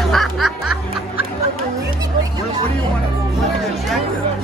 what, what do you want? What's the?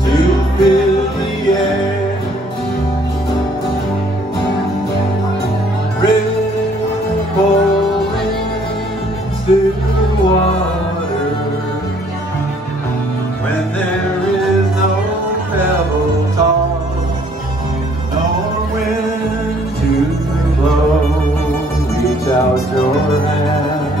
out your hand.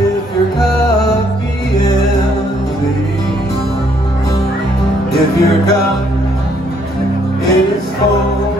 If your cup be empty If your cup is full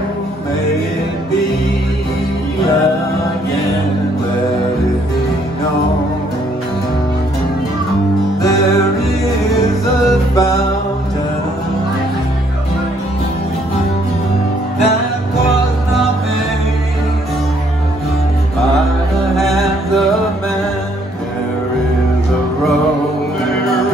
May it be again Let it be known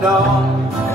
dawn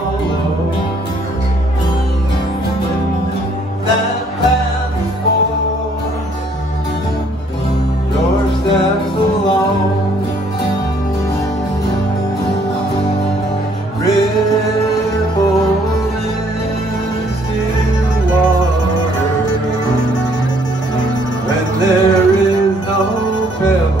fell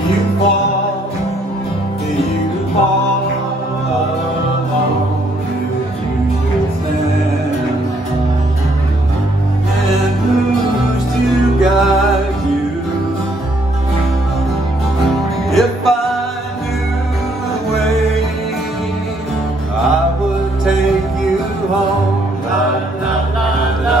home. La la la la,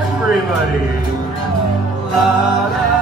everybody. La la.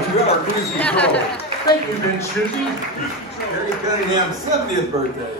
much. You are crazy Thank you, Vince Tuzzi. Gary Cunningham's 70th birthday.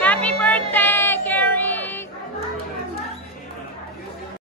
Happy birthday!